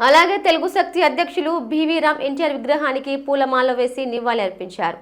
అలాగే తెలుగు శక్తి అధ్యక్షులు బివి రామ్ ఎన్టీఆర్ విగ్రహానికి పూలమాల వేసి నివాళి అర్పించారు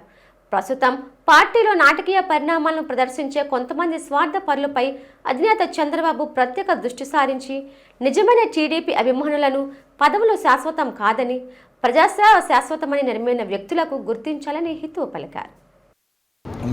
ప్రస్తుతం పార్టీలో నాటకీయ పరిణామాలను ప్రదర్శించే కొంతమంది స్వార్థ పరులపై అధినేత చంద్రబాబు ప్రత్యేక దృష్టి సారించి నిజమైన టీడీపీ అభిమానులను పదవులు శాశ్వతం కాదని ప్రజాసేవ శాశ్వతమని నిర్మైన వ్యక్తులకు గుర్తించాలని హితవు పలికారు.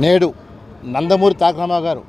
నేడు నందమూరి తారకరామారావు గారు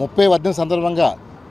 ముప్పై వద్ద సందర్భంగా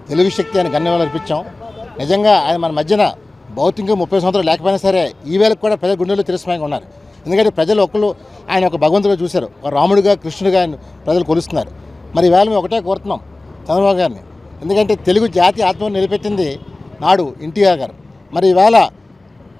తెలుగు శక్తి అని గణ్యవాళ్ళు అర్పించాం. నిజంగా ఆయన మన మధ్యన భౌతికంగా ముప్పై సంవత్సరాలు లేకపోయినా సరే ఈవేళకు కూడా ప్రజల గుండెల్లో తిరస్మయంగా ఉన్నారు. ఎందుకంటే ప్రజలు ఒకళ్ళు ఆయన ఒక భగవంతుడిగా చూశారు. రాముడిగా కృష్ణుడిగా ఆయన ప్రజలు కొలుస్తున్నారు. మరి ఈవేళ మేము ఒకటే కోరుతున్నాం చంద్రబాబు గారిని. ఎందుకంటే తెలుగు జాతి ఆత్మను నిలబెట్టింది నాడు ఎన్టీఆర్ గారు. మరి ఈవేళ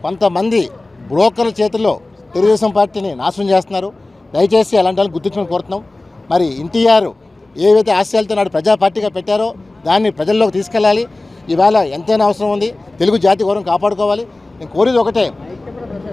కొంతమంది బ్రోకర్ల చేతుల్లో తెలుగుదేశం పార్టీని నాశనం చేస్తున్నారు. దయచేసి అలాంటి వాళ్ళు గుర్తించమని కోరుతున్నాం. మరి ఎన్టీఆర్ ఏవైతే ఆశయాలతో నాడు ప్రజా పార్టీగా పెట్టారో దాన్ని ప్రజల్లోకి తీసుకెళ్ళాలి. ఇవాళ ఎంతైనా అవసరం ఉంది. తెలుగు జాతి గౌరవం కాపాడుకోవాలి. నేను కోరేది ఒకటే.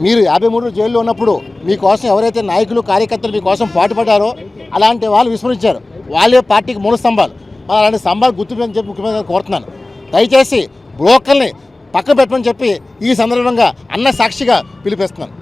మీరు యాభై మూడు జైల్లో ఉన్నప్పుడు మీకోసం ఎవరైతే నాయకులు కార్యకర్తలు మీకోసం పాటుపడ్డారో అలాంటి వాళ్ళు విస్మరించారు. వాళ్ళే పార్టీకి మూల స్తంభాలు. అలాంటి స్తంభాలు గుర్తుపెట్టని చెప్పి ముఖ్యమంత్రి కోరుతున్నాను. దయచేసి బ్రోకర్ని పక్కన పెట్టమని చెప్పి ఈ సందర్భంగా అన్న సాక్షిగా పిలిపిస్తున్నాను.